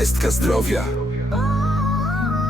pestka zdrowia.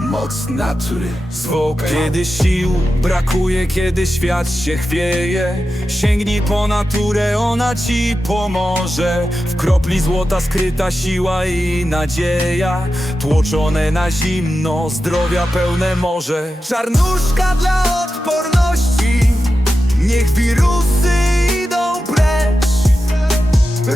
Moc natury zwłoka Kiedy sił brakuje, kiedy świat się chwieje Sięgnij po naturę, ona ci pomoże. W kropli złota skryta siła i nadzieja Tłoczone na zimno, zdrowia pełne morze. Czarnuszka dla odporności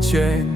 cień.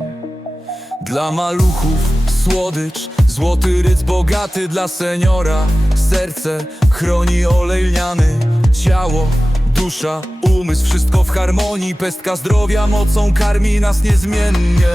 Dla maluchów słodycz, złoty ryc bogaty dla seniora Serce chroni olej lniany, ciało, dusza, umysł Wszystko w harmonii, pestka zdrowia mocą karmi nas niezmiennie.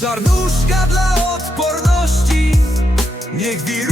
Czarnuszka dla odporności, niech wirusy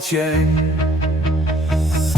cień.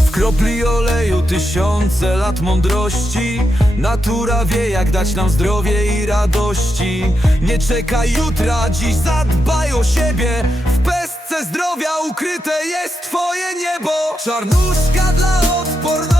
W kropli oleju tysiące lat mądrości. Natura wie jak dać nam zdrowie i radości. Nie czekaj jutra, dziś zadbaj o siebie. W pestce zdrowia ukryte jest twoje niebo. Czarnuszka dla odporności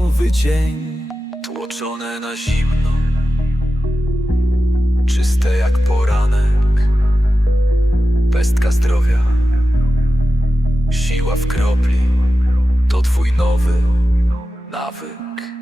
zdrowy cień Tłoczone na zimno. Czyste jak poranek. Pestka zdrowia. Siła w kropli. To twój nowy nawyk.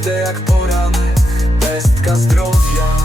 Czyste jak poranek, pestka zdrowia,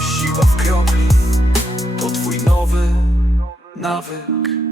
siła w kropli, to twój nowy nawyk.